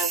สวัส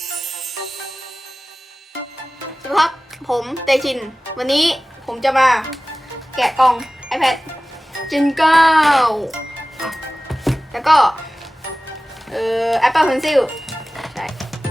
ดีครับผมเตชิน วันนี้ผมจะมาแกะกล่อง iPad Gen 9อะแล้วก็ เอ่อ Apple Pencil ใช่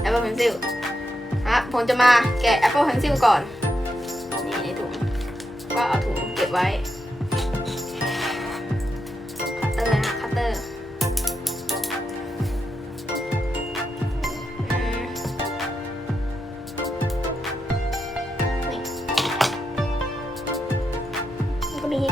Apple Pencil ฮะผมจะมาแกะ Apple Pencil ก่อน นี่ในถุง ก็เอาถุงเก็บไว้ คัตเตอร์นะคัตเตอร์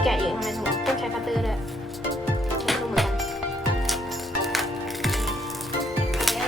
แกะอยู่ทำไมถึงต้องใช้คัตเตอร์ด้วยไม่รู้เหมือนกัน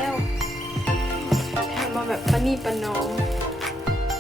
แล้วทำมาแบบปนีประนอม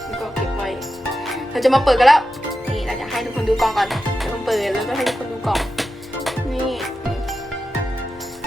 แล้วก็เก็บไว้เราจะมาเปิดกันแล้ว นี่เราจะให้ทุกคนดูกล่องก่อนเดี๋ยวผมเปิดแล้วก็ให้ทุกคนดูกล่อง นี่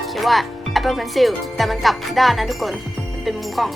เขียนว่า Apple Pencil แต่มันกลับด้านนะทุกคน มันเป็นมุมกล้อง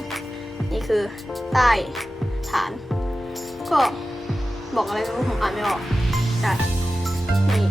นี่คือใต้ฐาน ก็บอกอะไรไม่รู้ผมอ่านไม่ออกใช่ นี่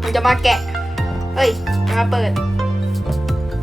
ผมจะมาแกะ เอ้ยจะมาเปิด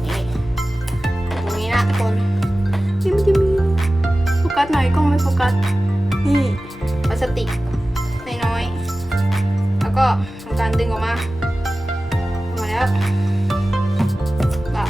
นี่ตรงนี้นะทุกคนนี่มันจะมีโฟกัสหน่อยกล้องไม่โฟกัส นี่พลาสติกน้อยๆแล้วก็ทำการดึงออกมาออกมาแล้วก็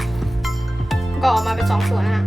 ก็ออกมาเป็นสองส่วนนะ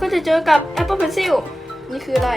ก็จะเจอกับ Apple Pencil นี่คืออะไร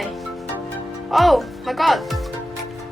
โอ้ my god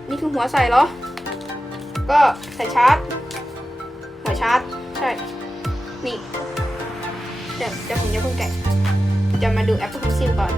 นี่คือหัวใส่เหรอ ก็ใส่ชาร์จ หัวชาร์จ ใช่ นี่เดี๋ยวเดี๋ยวผมจะเพิ่งแกะ จะมาดู Apple Pencil ก่อน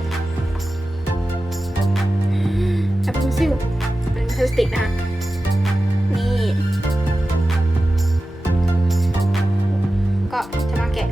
Apple Pencil เป็นพลาสติกนะฮะ นี่ ก็จะมาแกะ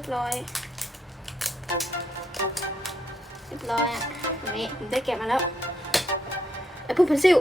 ยบร้อยเรียบร้อยอะนนี้ผมได้แกะมาแล้ว Apple Pencil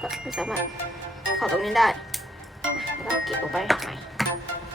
ก็ไม่สามารถข้าตรงนี้ได้แล้วก็เก็บออกไปใหม่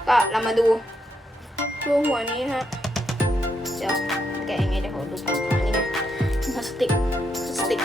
ก็เรามาดูดูหัวนี้นะฮะเดี๋ยวแกะยังไงเดี๋ยวผมดูก่อนอันนี้นะพลาสติกพลาสติก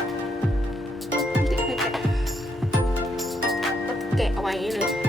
พลาสติกให้แกะก็แกะเอาไว้อย่างนี้เลย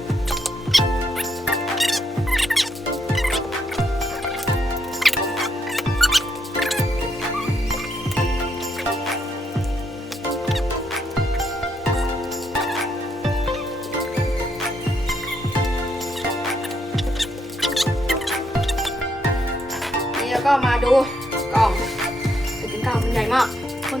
กาวมันใหญ่มากคน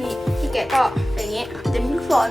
นี่ที่แกะก็อย่างนี้จะมีลูกศร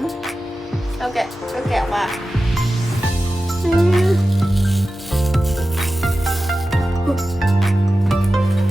เราแกะก็แกะออกมาอืม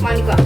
มาดีกว่า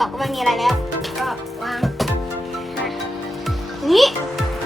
กล่องก็ไม่มีอะไรแล้ว ก็วางนี่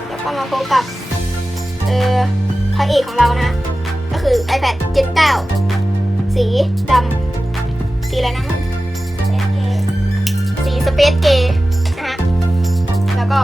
เดี๋ยวก็มาพบกับ เอ่อพระเอกของเรานะ ก็คือ iPad 79 สีดำสีอะไรนะสีสเปซเกย์นะฮะแล้วก็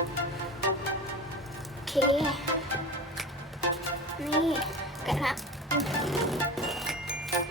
โอเค นี่แกะละ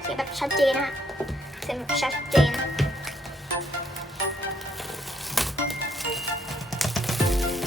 เขียนแบบชัดเจนนะฮะเขียนแบบชัดเจน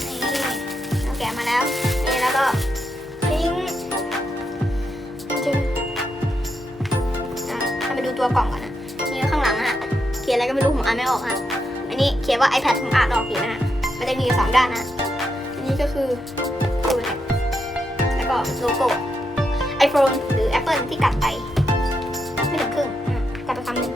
นี่เราแกะมาแล้วนี่แล้วก็ทิ้งจึงอะเอาไปดูตัวกล่องก่อนนะนี่ข้างหลังอะฮะเขียนอะไรก็ไม่รู้ผมอ่านไม่ออกฮะอันนี้เขียนว่า iPad ผมอ่านออกอยู่นะฮะ มันจะมีสองด้านนะอันนี้ก็คือดูเนี่ยแล้วก็โลโก้ iPhone หรือ Apple ที่กัดไป ไม่ถึงครึ่งอืมกัดไปคำหนึ่ง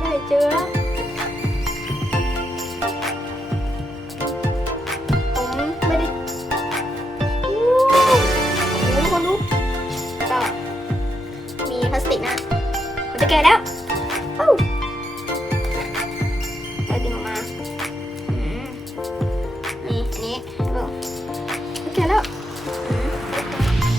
ได้เจอ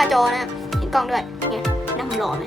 นี่คือหน้าจอนะเห็นกล้องด้วยไงหน้าผมหล่อไหม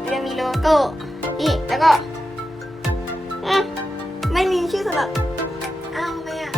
แล้วยังมีโลโก้นี่แล้วก็อะไม่มีชื่อสลับอ้าวทำไมอะ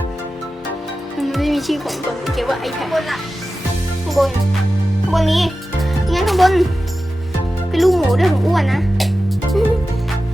มันไม่มีชื่อผมก่อนเก็บว่า iPad บนล่ะข้างบนข้างบนนี้ยังไงข้างบนเป็นลูกหมูด้วยผมอ้วนนะ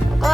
แล้วก็ก็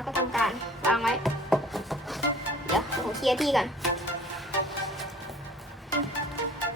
แล้วก็ทำการวางไว้ เดี๋ยวผมเคลียร์ที่ก่อน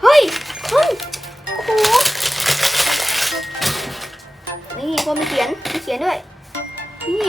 เฮ้ย เฮ้ย โอ้โห นี่คนมีเขียนมีเขียนด้วย นี่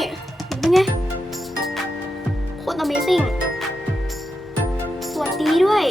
เป็นไง โคตร Amazing สวัสดีด้วย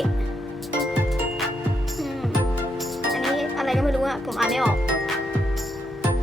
อันนี้อะไรก็ไม่รู้อะผมอ่านไม่ออก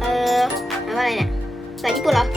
เอออ่านว่าอะไรเนี่ยภาษาญี่ปุ่นเหรอ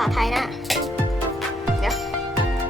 าษาไทยนะ เดี๋ยว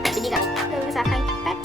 ไปดีก่อนเลือกเป็นภาษาไทยแป๊บ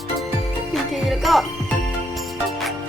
หนึ่งทีแล้วก็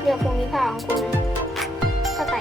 เลือกภูมิภาคของคุณก็ใส่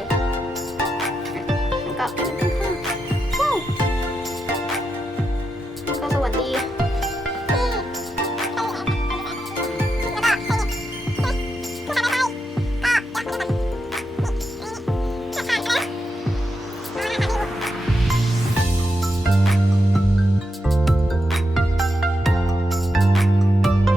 แล้วก็